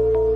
you